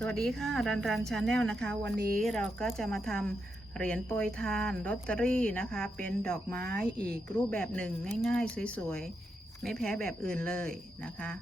สวัสดีค่ะ รันรันชาแนลนะคะ วันนี้เราก็จะมาทำเหรียญโปรยทานลอตเตอรี่นะคะ เป็นดอกไม้อีกรูปแบบหนึ่งง่ายๆ สวยๆ ไม่แพ้แบบอื่นเลยนะคะ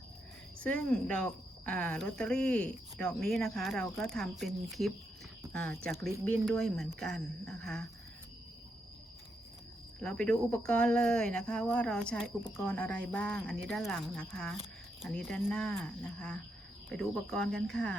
ซึ่งดอกลอตเตอรี่ดอกนี้นะคะ เราก็ทำเป็นคลิปจากลิบบิ้นด้วยเหมือนกันนะคะ เราไปดูอุปกรณ์เลยนะคะว่าเราใช้อุปกรณ์อะไรบ้าง อันนี้ด้านหลังนะคะ อันนี้ด้านหน้านะคะ ไปดูอุปกรณ์กันค่ะ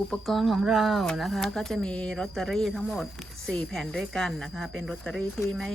อุปกรณ์ของเรานะคะก็จะมีลอตเตอรี่ทั้งหมด 4 แผ่นด้วยกันนะคะ เป็นลอตเตอรี่ที่ไม่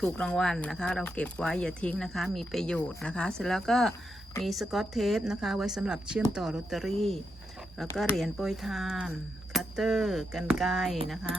ถูกรางวัลนะคะ เราเก็บไว้อย่าทิ้งนะคะ มีประโยชน์นะคะ เสร็จแล้วก็มีสกอตเทปนะคะ ไว้สำหรับเชื่อมต่อลอตเตอรี่ แล้วก็เหรียญโปรยทาน คัตเตอร์กันไกนะคะ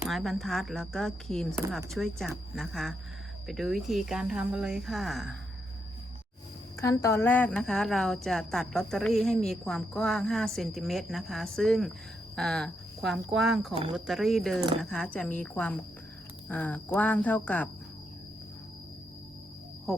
ไม้บรรทัดแล้วก็ครีมสำหรับช่วยจับนะคะ ไปดูวิธีการทำกันเลยค่ะ ขั้นตอนแรกนะคะเราจะตัดลอตเตอรี่ให้มีความกว้าง5เซนติเมตรนะคะ ซึ่งความกว้างของลอตเตอรี่เดิมนะคะ จะมีความกว้างเท่ากับ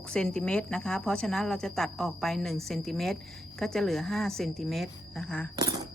6เซนติเมตรนะคะ เพราะฉะนั้นเราจะตัดออกไป1เซนติเมตรก็จะเหลือ5เซนติเมตรนะคะ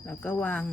แล้วก็วาง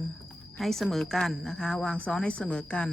ให้เสมอกันนะคะ วางซ้อนให้เสมอกัน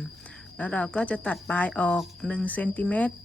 แล้วเราก็จะตัดปลายออก1เซนติเมตร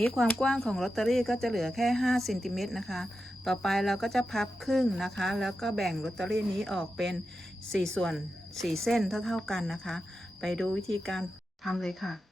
นี้ความกว้างของลอตเตอรี่ก็จะเหลือแค่5เซนติเมตรนะคะ ต่อไปเราก็จะพับครึ่งนะคะ แล้วก็แบ่งลอตเตอรี่นี้ออกเป็น 4 ส่วน 4 เส้นเท่าๆกันนะคะ ไปดูวิธีการทำเลยค่ะ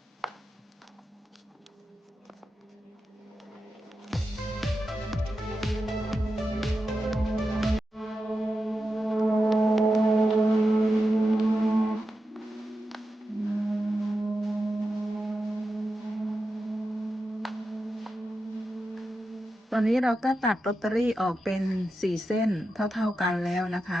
อนนี้เราก็ตัดลอตเตอรี่ออกเป็น4เส้นเท่าๆกันแล้วนะคะ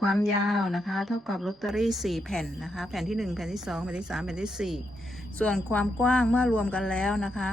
ความยาวนะคะ เท่ากับลอตเตอรี่4แผ่นนะคะ แผ่นที่1แผ่นที่2แผ่นที่3แผ่นที่4ส่วนความกว้างเมื่อรวมกันแล้วนะคะ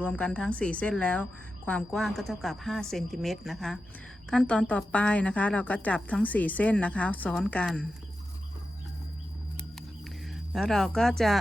รวมกันทั้ง 4 เส้นแล้ว ความกว้างก็เท่ากับ5เซนติเมตรนะคะ ขั้นตอนต่อไปนะคะ เราก็จับทั้ง 4 เส้นนะคะซ้อนกัน แล้วเราก็จะ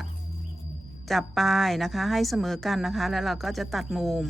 จับปลายนะคะให้เสมอกันนะคะ แล้วเราก็จะตัดมุม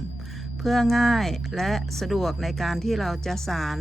เพื่อง่ายและสะดวกในการที่เราจะสาร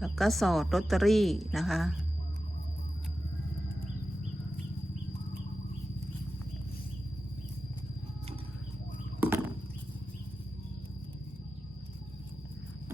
แล้วก็สอดลอตเตอรี่นะคะ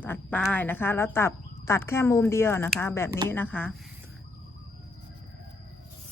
ตัดปลายนะคะ แล้วตัดตัดแค่มุมเดียวนะคะแบบนี้นะคะ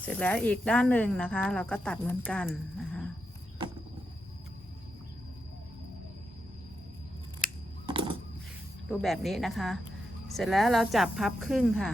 เสร็จแล้วอีกด้านหนึ่งนะคะ เราก็ตัดเหมือนกันนะคะ รูปแบบนี้นะคะ เสร็จแล้วเราจับพับครึ่งค่ะ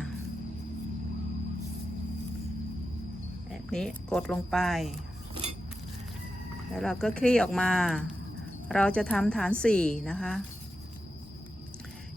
แบบนี้กดลงไป แล้วเราก็คลี่ออกมา เราจะทำฐานสี่นะคะ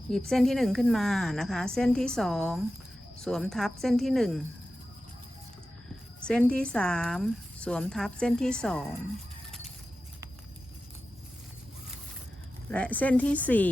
หยิบเส้นที่หนึ่งขึ้นมานะคะ เส้นที่สองสวมทับเส้นที่หนึ่งเส้นที่สามสวมทับเส้นที่สองและเส้นที่สี่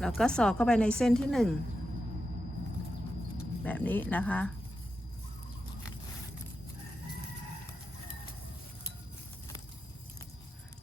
แล้วก็สอดเข้าไปในเส้นที่หนึ่งแบบนี้นะคะ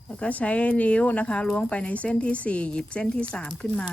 แล้วก็ใช้นิ้วนะคะล้วงไปในเส้นที่สี่หยิบเส้นที่สามขึ้นมา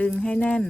ดึงให้แน่น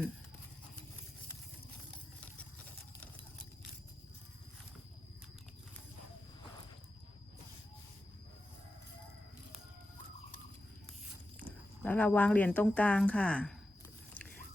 เราวางเหรียญตรงกลางค่ะ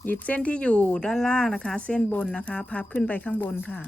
หยิบเส้นที่อยู่ด้านล่างนะคะ เส้นบนนะคะ พับขึ้นไปข้างบนค่ะ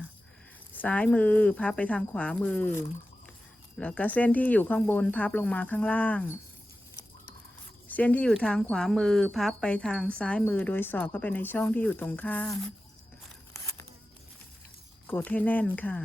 ซ้ายมือพับไปทางขวามือ แล้วก็เส้นที่อยู่ข้างบนพับลงมาข้างล่าง เส้นที่อยู่ทางขวามือพับไปทางซ้ายมือโดยสอดเข้าไปในช่องที่อยู่ตรงข้างกดให้แน่นค่ะ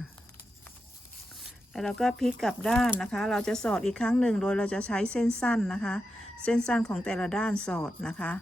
แล้วเราก็พลิกกลับด้านนะคะ เราจะสอดอีกครั้งหนึ่งโดยเราจะใช้เส้นสั้นนะคะ เส้นสั้นของแต่ละด้านสอดนะคะ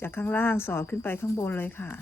จากข้างล่างสอดขึ้นไปข้างบนเลยค่ะ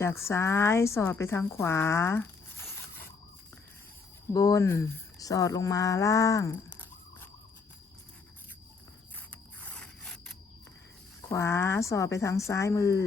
จากซ้ายสอดไปทางขวา บนสอดลงมาล่าง ขวาสอดไปทางซ้ายมือ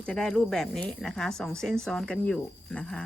ก็จะได้รูปแบบนี้นะคะสองเส้นซ้อนกันอยู่นะคะ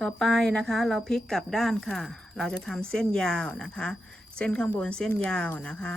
ต่อไปนะคะเราพลิกกลับด้านค่ะ เราจะทำเส้นยาวนะคะ เส้นข้างบนเส้นยาวนะคะ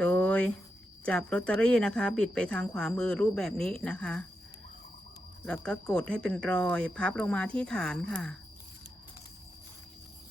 โดยจับลอตเตอรี่นะคะ บิดไปทางขวามือรูปแบบนี้นะคะ แล้วก็กดให้เป็นรอยพับลงมาที่ฐานค่ะ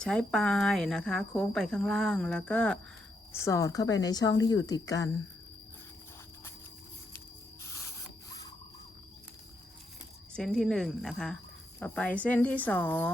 ใช้ปลายนะคะ โค้งไปข้างล่างแล้วก็สอดเข้าไปในช่องที่อยู่ติดกัน เส้นที่หนึ่งนะคะ ต่อไปเส้นที่สอง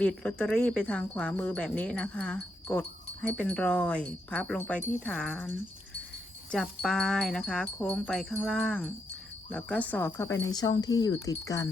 บิดลอตเตอรี่ไปทางขวามือแบบนี้นะคะ กดให้เป็นรอย พับลงไปที่ฐาน จับปลายนะคะ โค้งไปข้างล่าง แล้วก็สอดเข้าไปในช่องที่อยู่ติดกัน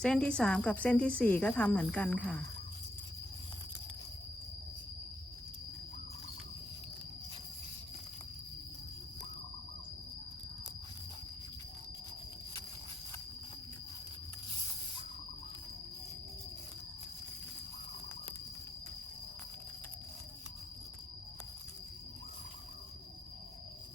เส้นที่สามกับเส้นที่สี่ก็ทำเหมือนกันค่ะ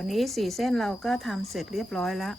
อนนี้สี่เส้นเราก็ทำเสร็จเรียบร้อยแล้ว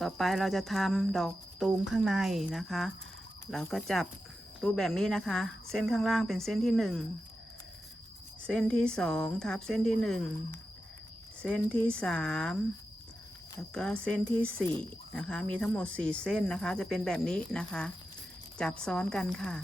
ต่อไปเราจะทำดอกตูมข้างในนะคะ เราก็จับรูปแบบนี้นะคะ เส้นข้างล่างเป็นเส้นที่หนึ่งเส้นที่สองทับเส้นที่หนึ่งเส้นที่สามแล้วก็เส้นที่สี่นะคะ มีทั้งหมดสี่เส้นนะคะ จะเป็นแบบนี้นะคะ จับซ้อนกันค่ะ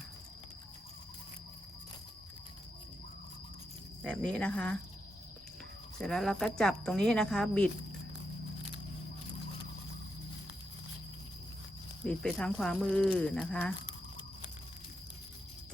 แบบนี้นะคะ เสร็จแล้วเราก็จับตรงนี้นะคะ บิด บิดไปทางขวามือนะคะ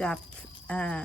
จับ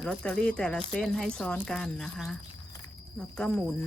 ลอตเตอรี่แต่ละเส้นให้ซ้อนกันนะคะ แล้วก็หมุน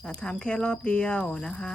เราทำแค่รอบเดียวนะคะ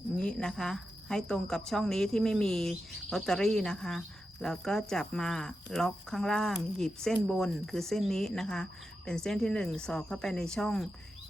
อย่างนี้นะคะ ให้ตรงกับช่องนี้ที่ไม่มีลอตเตอรี่นะคะ แล้วก็จับมาล็อกข้างล่าง หยิบเส้นบนคือเส้นนี้นะคะ เป็นเส้นที่หนึ่งสอดเข้าไปในช่อง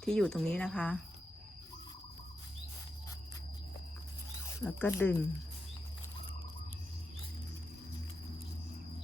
ที่อยู่ตรงนี้นะคะ แล้วก็ดึง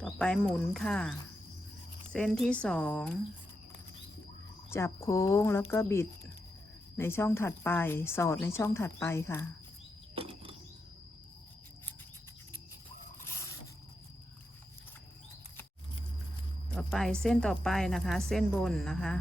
ต่อไปหมุนค่ะ เส้นที่สองจับโค้งแล้วก็บิดในช่องถัดไป สอดในช่องถัดไปค่ะ ไปเส้นต่อไปนะคะ เส้นบนนะคะ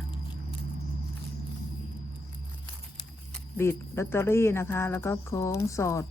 บิดลอตเตอรี่นะคะ แล้วก็โค้งสอด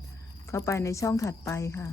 เข้าไปในช่องถัดไปค่ะ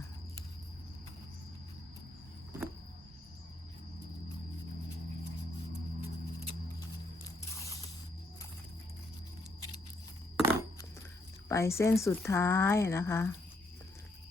ไปเส้นสุดท้ายนะคะ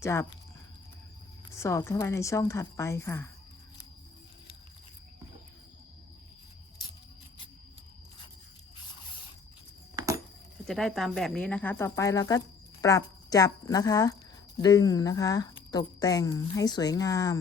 จับสอดเข้าไปในช่องถัดไปค่ะ จะได้ตามแบบนี้นะคะ ต่อไปเราก็ปรับจับนะคะ ดึงนะคะ ตกแต่งให้สวยงาม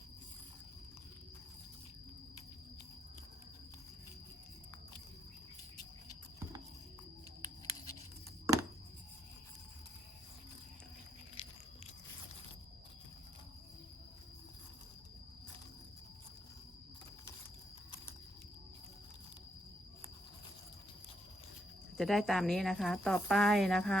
จะได้ตามนี้นะคะ ต่อไปนะคะ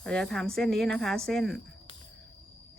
เราจะทำเส้นนี้นะคะ เส้น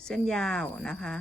เส้นยาวนะคะ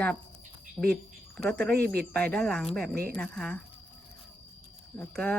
จับบิดลอตเตอรี่บิดไปด้านหลังแบบนี้นะคะ แล้วก็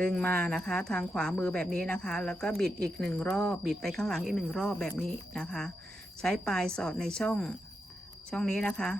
ดึงมานะคะทางขวามือแบบนี้นะคะ แล้วก็บิดอีกหนึ่งรอบบิดไปข้างหลังอีกหนึ่งรอบแบบนี้นะคะ ใช้ปลายสอดในช่องช่องนี้นะคะ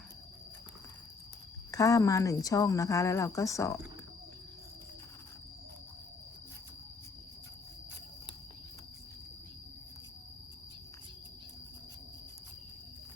ข้ามมาหนึ่งช่องนะคะ แล้วเราก็สอด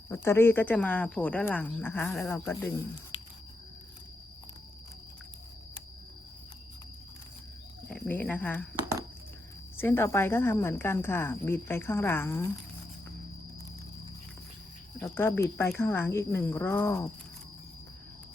ลอตเตอรี่ก็จะมาโผล่ด้านหลังนะคะ แล้วเราก็ดึง แบบนี้นะคะ เส้นต่อไปก็ทำเหมือนกันค่ะ บิดไปข้างหลัง แล้วก็บิดไปข้างหลังอีกหนึ่งรอบ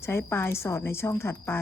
ใช้ปลายสอดในช่องถัดไป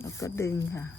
แล้วก็ดึงค่ะ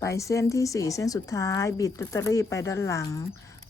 ไปเส้นที่สี่เส้นสุดท้าย บิดลอตเตอรี่ไปด้านหลัง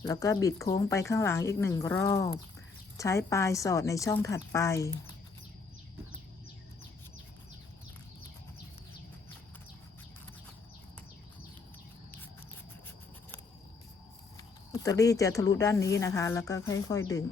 แล้วก็บิดโค้งไปข้างหลังอีกหนึ่งรอบ ใช้ปลายสอดในช่องถัดไป ลอตเตอรี่จะทะลุด้านนี้นะคะ แล้วก็ค่อย ๆ ดึง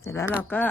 เสร็จแล้วเราก็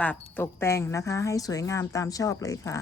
ปรับตกแต่งนะคะ ให้สวยงามตามชอบเลยค่ะ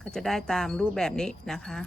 ก็จะได้ตามรูปแบบนี้นะคะ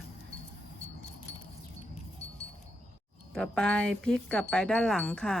ต่อไปพลิกกลับไปด้านหลังค่ะ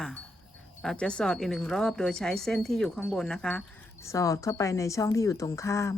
เราจะสอดอีกหนึ่งรอบโดยใช้เส้นที่อยู่ข้างบนนะคะ สอดเข้าไปในช่องที่อยู่ตรงข้าม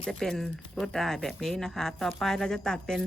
ก็จะเป็นลวดลายแบบนี้นะคะ ต่อไปเราจะตัดเป็น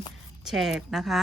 แฉกนะคะ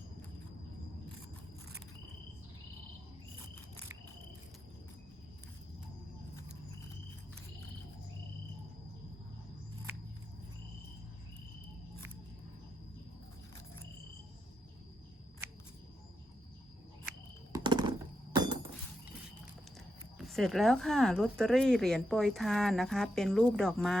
เสร็จแล้วค่ะลอตเตอรี่เหรียญโปรยทานนะคะ เป็นรูปดอกไม้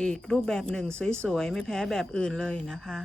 อีกรูปแบบหนึ่งสวยๆ ไม่แพ้แบบอื่นเลยนะคะ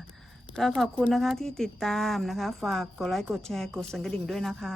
ก็ขอบคุณนะคะที่ติดตามนะคะ ฝากกดไลค์กดแชร์กดสั่นกระดิ่งด้วยนะคะ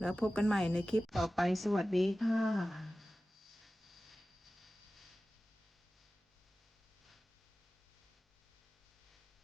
แล้วพบกันใหม่ในคลิปต่อไปสวัสดีค่ะ